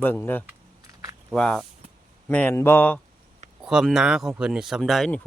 เบิ่งเด้อว่าแม่นบ่ความหนาของเพิ่นนี่ซำใดนี่โพ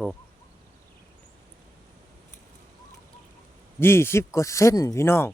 ยี่สิบกว่าเส้นพี่น้อง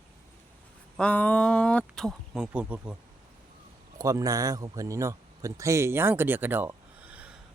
ป๊าดโธ่มึงพูนพูนพูนความหนาของเพิ่นนี่เนาะเพิ่นเท่ย่างกระเดียกกระดอ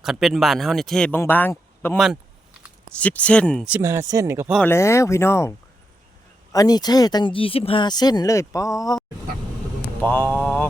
คันเป็นบ้านเฮานี่เท่บางๆประมาณ10เส้น15เส้นนี่ก็พอแล้วพี่น้อง อันนี้เท่ตั้ง25เส้นเลยป๊อป๊อ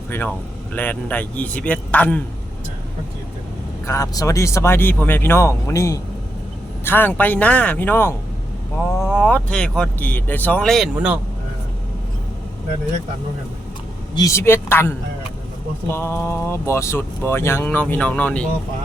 พี่น้อง แลนได้21 ตันก็จีบเต็มครับสวัสดีสบายดีพ่อแม่พี่น้องวันนี้ ทางไปหน้าพี่น้องป๊อเทคอนกรีดได้สองเลนมื้อน้องเออแล้วในแยกตันว่ากัน21 ตันเออแล้วบ่สุดบ่บ่สุดบ่หยังเน้องพี่น้องเน้องนี่บ่ฟ้า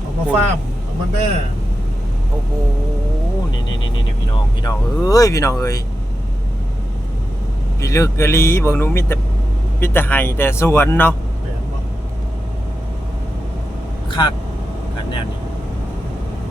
เอามาฟาร์มเอามันแน่โอ้โหนี่นี่นี่นี่พี่น้องพี่น้องเอ้ยพี่น้องเอ้ยพี่เลือกกะลีเบิ่งหนูมีแต่มีแต่ไห้แต่สวนเนาะแปลนบ่ คักอันแนวนี้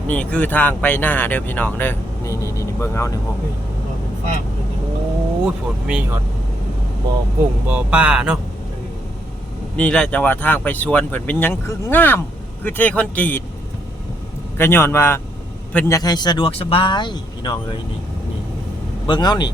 นี่คือทางไปหน้าเด้อพี่น้องเด้อนี่นี่นี่เบิ่งเอานี่ผมนี่เราเป็นฟาร์มเป็นนี่โอ้ยฝนมีฮอดบ่อกุ้งบ่อป้าเนาะเออนี่แหละจังหวะทางไปสวนเพิ่นเป็นหยังคืองาม คือเทคอนกรีตก็ย้อนว่าเพิ่นอยากให้สะดวกสบาย พี่น้องเอ้ยนี่นี่เบิ่งเอานี่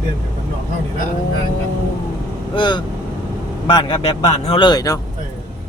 เรียนกับมันนอกเท่านี้แล้วงานกันเออ บ้านก็แบบบ้านเฮาเลยเนาะเออ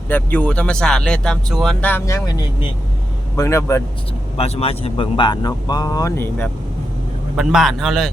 แบบอยู่ธรรมศาสตร์เลยตามสวนตามยังแบบนี้นี่เบิ่งนะเบิ่งบาสมาชิกเบิ่งบ้านเนาะป้อนี่แบบบ้านๆเฮาเลย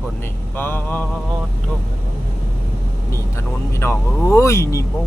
คนนี่ป้อโทนี่ถนนพี่น้องเอ้ยนี่โอ้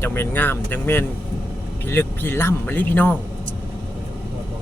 จังแม่นงามจังแม่นพี่ลึกพี่ล่ำมาลิพี่น้อง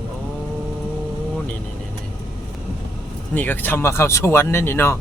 โอ้นี่นี่นี่นี่นี่ก็ทำมาเข้าสวนนั่นี่เนาะ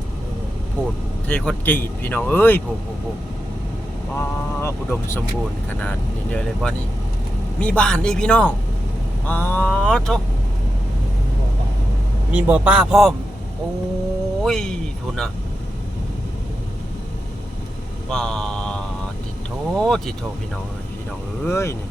พูด เทคดกรีดพี่น้องเอ้ยผมผมผมว้าอุดมสมบูรณ์ขนาดนี้เดียวเลยบ่นี่มีบ้านดิพี่น้องอ๋อทุกบ่ฟ้ามีบ่อป้าพร้อม โอ้ยทุนนะว้าติดโทติดโทพี่น้องเอ้ยพี่น้องเอ้ยนี่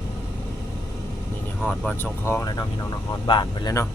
นี่นี่หอดบอลทรงคลองแล้วเนาะพี่น้องเนาะหอดบ้านไปแล้วเนาะ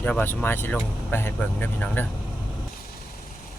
เดี๋ยวบาสมายสิลงไปให้เบิ่งเด้อพี่น้องเด้อ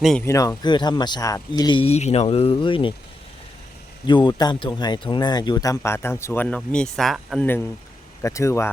นี่พี่น้องคือธรรมชาติอีลีพี่น้องเอ้ยนี่ อยู่ตามทงไห่ทงหน้าอยู่ตามป่าตามสวนเนาะมีสระอันหนึ่งก็ถือว่า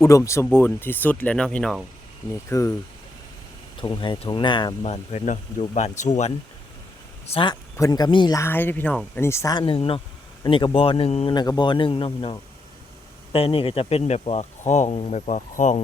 อุดมสมบูรณ์ที่สุดแล้วเนาะพี่น้องนี่คือทงไห่ทงหน้าบ้านเพิ่นเนาะอยู่บ้านสวนสระเพิ่นก็มีลายเด้พี่น้อง อันนี้สระหนึ่งเนาะอันนี้ก็บ่อหนึ่งอันนั้นก็บ่อหนึ่งเนาะพี่น้องแต่นี่ก็จะเป็นแบบว่าคลองแบบว่าคลอง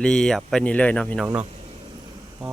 เรียบไปนี่เลยเนาะพี่น้องเนาะ อ๋อ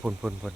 พุ่นพุ่นพุ่น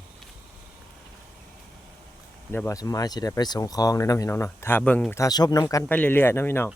เดี๋ยวบาสมายสิได้ไปส่งของเลยเนาะพี่น้องเนาะถ้าเบิ่งถ้าชมน้ำกันไปเรื่อยๆนาะพี่น้อง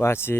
ว่าสิ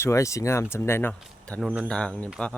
สวยสิงามจำได้เนาะถนนหนทางนี่ป้า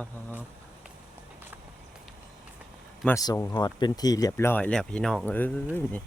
มาส่งหอดเป็นที่เรียบร้อยแล้วพี่น้องเอ้ยนี่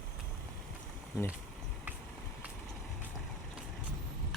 นี่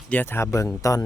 เดี๋ยวถ้าเบิ่งตอน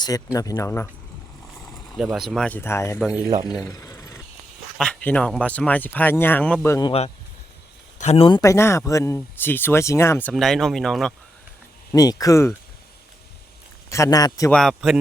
เสร็จเนะพี่น้องเนาะเดี๋ยวบาสมาสิถ่ายให้เบิ่งอีกรอบหนึ่งะพี่น้องบาสมาสิพาย่างมาเบิงว่าถนนไปหน้าเพิ่นสีสวยสีงามสำใดเน้องพี่น้องเนาะนี่คือ ขนาดที่ว่าเพิ่น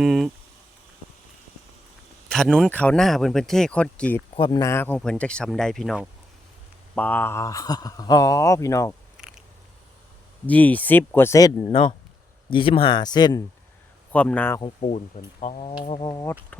ถนนเขาหน้าเพิ่นเพิ่นเทคอนกรีตความหนาของเพิ่นจักสำใดพี่น้องป้าพี่น้องยี่สิบกว่าเส้นเนาะยี่สิบห้าเส้น ความหนาของปูนเพิ่นป๊อดโท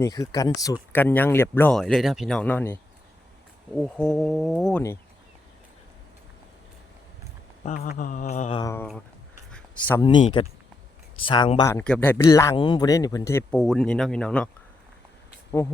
นี่คือกันสุดกันยังเรียบร้อยเลยนะพี่น้องนาะนี่โอ้โหนี่ป๊าดสำนี่ก็สร้างบ้านเกือบได้เป็นหลังพวกนี้นี่เพิ่นเทปูนนี่เนาะพี่น้องเนาะโอ้โห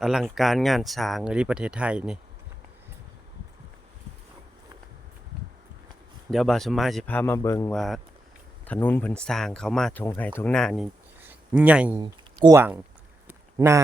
อลังการงานสร้างในประเทศไทยนี่ เดี๋ยวบาสมาสิพามาเบิงว่าถนนเพิ่นสร้างเขามาทงไห้ทงหน้านี่ ใหญ่กว้างหนา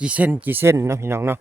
กี่เส้นกี่เส้นเนาะพี่น้องเนาะ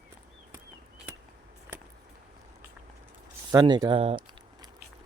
ตอนนี้ก็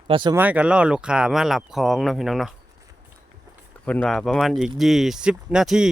ปาสมัยก็ล่อลูกค้ามารับของเนาะพี่น้องเนาะเพิ่นว่าประมาณอีกยี่สิบนาที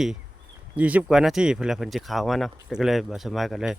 ยี่สิบกว่านาทีเพิ่นละเพิ่นจะเข้ามาเนาะแต่ก็เลยบาสมัยก็เลย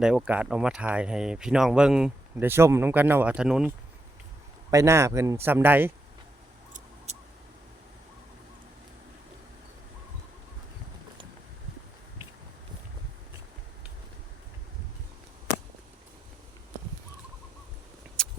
ได้โอกาสเอามาถ่ายให้พี่น้องเบิ่งได้ชมน้ำกันเนาะว่าถนนไปหน้าเพิ่นซ้ำใด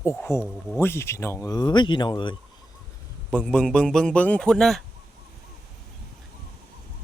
โอ้โหพี่น้องเอ้ยพี่น้องเอ้ยเบิ่งเบิ่งเบิ่งเบิ่งเบิ่งพุ่นนะ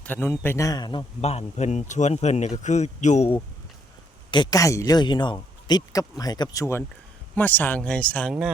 ถนนไปหน้าเนาะบ้านเพิ่นชวนเพิ่นนี่ยก็คืออยู่ใกล้ๆเลยพี่น้อง ติดกับไห้กับชวน มาสร้างไห้สร้างหน้า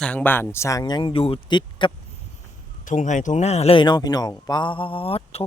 สร้างบ้านสร้างยังอยู่ติดกับทงไห้ทงหน้าเลยเนาะพี่น้องป๊อดโท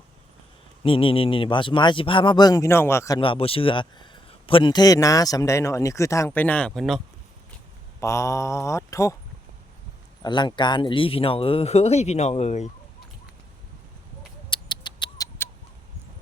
นี่นี่นี่นี่บาสมาสิพามาเบิ่งพี่น้องว่าคันว่าบ่เชื่อเพิ่นเทศนาสำใดเนาะอันนี้คือทางไปหน้าเพิ่นเนาะ ปอดโทอลังการลีพี่น้องเอ้ยเฮ้ยพี่น้องเอ้ย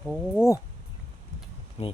โอ้นี่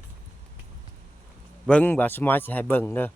เบิ้งบาสมายสิให้เบิ้งเด้อ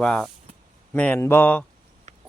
ว่าแมนบ่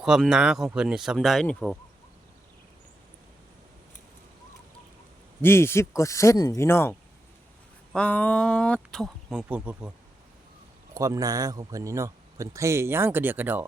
ความหนาของเพิ่นนี่สำใดนี่โฟยี่สิบกว่าเส้นพี่น้องปอโทมึงพูนพูนพูนความหนาของเพิ่นนี่เนาะ เพิ่นเทย่างกระเดียกกระดอ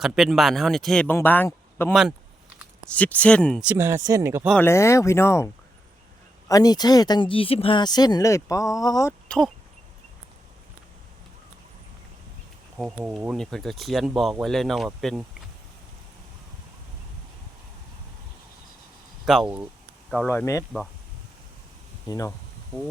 คันเป็นบ้านเฮานี่เทบางๆประมาณ10เส้น15เส้นนี่ก็พอแล้วพี่น้อง อันนี้เทตั้ง25เส้นเลยป๊อดโทโอ้โห นี่เพิ่นก็เขียนบอกไว้เลยเนาะว่าเป็นเก่าเก่าร้อยเมตรบ่นี่เนาะโอ้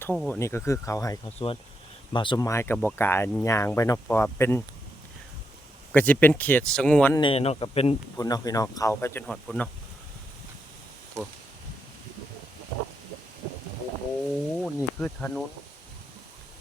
โทนี่ก็คือเขาให้เขาสวน บ่าวสมหมายกับบอกกล้าย่างไปเนาะเพราะว่าเป็นก็สิเป็นเขตสงวนนี่เนาะก็เป็นพุ่นเนาะพี่น้องเขาไปจนฮอดพุ่นเนาะโอ้โอ้นี่คือถนน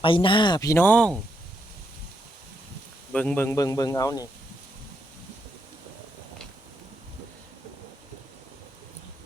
ไปหน้าพี่น้อง เบิงเบิงเบิงเบิงเอานี่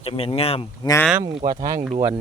จะเหม็นงาม งามกว่าทางด่วน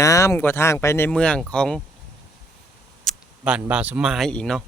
งามกว่าทางไปในเมืองของ บ้านบ่าวสมายอีกเนาะ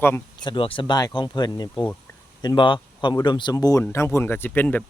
ความสะดวกสบายของเพิ่นนี่ปูดเห็นบ่ความอุดมสมบูรณ์ทั้งพุ่นก็สิเป็นแบบ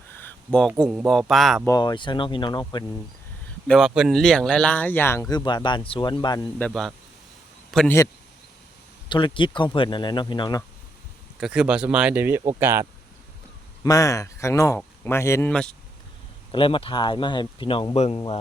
บ่อกุ้งบ่อปลาบ่อช่างน้องพี่น้องเนาะเพิ่นแบบว่าเพิ่นเลี้ยงหลายๆอย่างคือว่าบ้านสวนบ้านแบบว่าเพิ่นเฮ็ดธุรกิจของเพิ่นนั่นแหละเนาะพี่น้องเนาะก็คือบ่าวสมายได้มีโอกาสมาข้างนอกมาเห็นมาก็เลยมาถ่ายมาให้พี่น้องเบิ่งว่า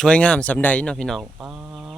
ช่วยงามสำใดเนาะพี่น้องป๊า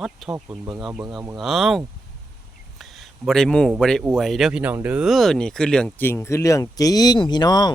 ดโทษผุนเบิ่งเอาเบิ่งเอาเบิ่งเอาบ่ได้หมู่บ่ได้อวยเด้อพี่น้องเด้อนี่คือเรื่องจริงคือเรื่องจริงพี่น้อง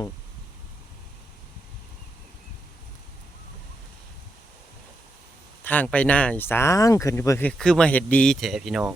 ทางไปหน้าสางขึ้นคือคือมาเฮ็ดดีแท้พี่น้อง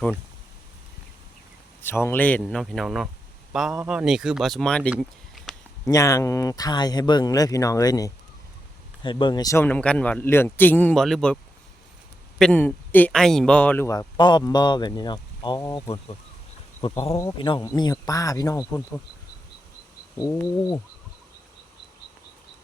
ทุนช่องเล่นเนาะพี่น้องเนาะป้านี่คือบ่สมาด้ย่างทายให้เบิ่งเลยพี่น้องเอ้ยนี่ ให้เบิ่งให้ชมนำกันว่าเรื่องจริงบ่หรือบ่เป็น AI บ่หรือว่าปลอมบ่แบบนี้เนาะอ๋อพุ่นพุ่นพุ่นพ่อพี่น้องมีป้าพี่น้องพุ่นพุ่นโอ้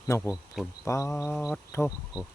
น้องพุ่นพุ่นป๊อดโทน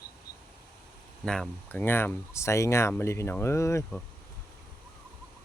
น้ำก็งามใสงามมาเลยพี่น้องเอ้ยพุ่น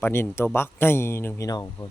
ปลานินตัวบักใหญ่หนึงพี่น้องพุ่น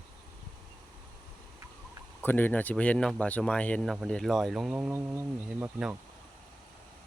คนอื่นอาจสิบ่เห็นเนาะบาสมายเห็นเนาะเพิ่นเด็ดลอยลงลงลงลงนี่เห็นบ่พี่น้อง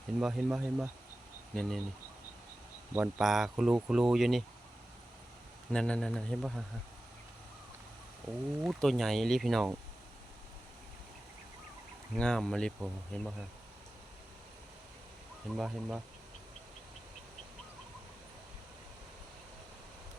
ห็นบ่เห็นบ่เห็นบ่เนี่ยเนี่ยนี่บอนปลาคุรูคุรูอยู่นี่นั่นนั่นนั่นเห็นบ่ฮะโอ้ตัวใหญ่ลีพี่น้องงามมาลิโพเห็นบ่ฮะเห็นบ่เห็นบ่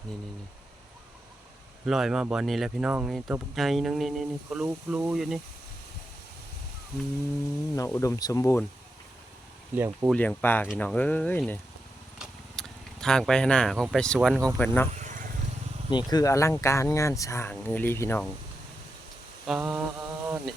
นี่นี่นี่ลอยมาบอนนี้แหล้วพี่น้องนี่ตัวบักใหญ่นึงนี่นี่นี่คุรูคุรูอยู่นี่อืมเนาอุดมสมบูรณ์ เลี้ยงปูเลี้ยงปลาพี่น้องเอ้ยเนี่ยทางไปหน้าของไปสวนของเพิ่นเนาะนี่คืออลังการงานสร้างนี่ลีพี่น้องก็นี่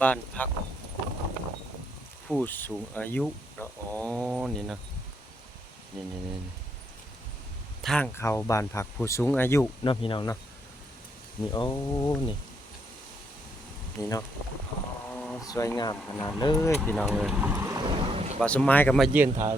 บ้านพัก ผู้สูงอายุเนาะอ๋อนี่เนาะนี่นี่นี่ทางเขาบ้านพักผู้สูงอายุเนาะพี่น้องเนาะนี่โอ้นี่นี่เนาะ สวยงามขนาดเลยพี่น้องเลยบาสมัยก็มาเยือนถ่าย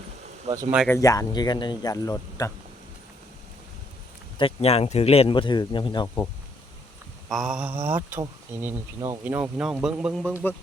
บาสมัยก็ยานคือกันนะยานรถนะแต่ยางถือเลนบ่ถือนี่ยพี่น้องผมป๊าดทนี่นี่นี่พี่น้องพี่น้องพี่น้องเบิ้งเบิ้งเบิ้งเบิ้ง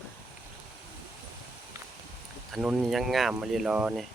ถนนนี่ยังงามมาเลยรอนี่ย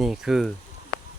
นี่คือ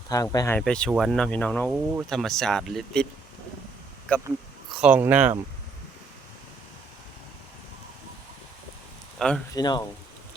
ทางไปหายไปชวนเนาะพี่น้องเนาะอู้ธรรมศาสตร์เลยติดกับคลองน้ำ เอาพี่น้อง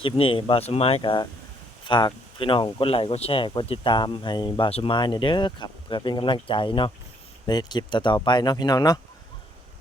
คลิปนี้บาสมัยก็ฝากพี่น้องกดไลค์กดแชร์กดติดตามให้บาสมายเนี่ยเด้อครับ เพื่อเป็นกำลังใจเนาะในคลิปต่อๆไปเนาะพี่น้องเนาะ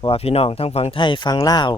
ว่าพี่น้องทั้งฝั่งไทยฝั่งลาว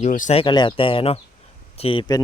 อยู่ไสก็แล้วแต่เนาะที่เป็น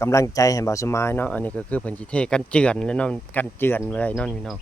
กำลังใจให้บาสมายเนาะอันนี้ก็คือเพิ่นสิเทกันเจือนแล้วเนาะกันเจือนไว้เนาะพี่น้อง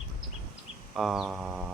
อ่า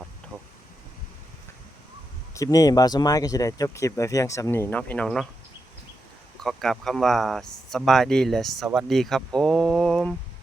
คลิปนี้บาสมายก็สิได้จบคลิปไว้เพียงสำนี้เนาะพี่น้องเนาะ ขอกราบคำว่าสบายดีและสวัสดีครับผม